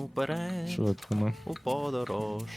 Уперед, Швидко ми. у подорож.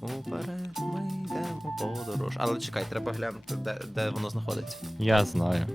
Уперед ми йдемо у подорож. Але чекай, треба глянути, де, де воно знаходиться. Я знаю.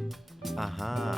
Ага.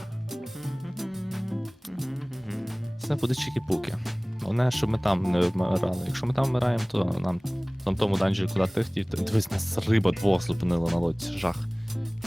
Це буде чікі-пуки. Головне, щоб ми там не вмирали. Якщо ми там вмираємо, то нам на тому данжі, куди ти хотів, дивись, нас риба двох зупинила на лодці, жах.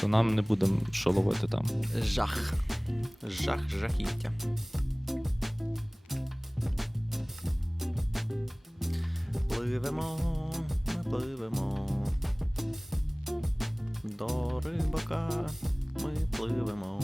То нам не будемо що ловити там. Жах. Жах, жахіття. Пливемо, ми пливемо. До рибака ми пливемо.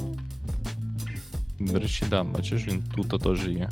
До речі, да, бачиш, він тут теж є.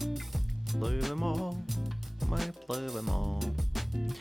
Пливемо, ми пливемо.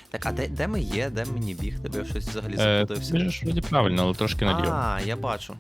Так, а де, де ми є? Де мені бігти? Бо я щось взагалі Е, заплутався. біжиш вроді правильно, але трошки наліво. А, я бачу.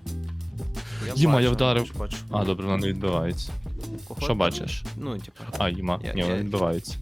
Я Діма, я вдарив. бачу, бачу. А, добре, воно не відбивається. Кого Що бачиш? Ну, типу. А, Їма, Я- ні, воно я- відбивається.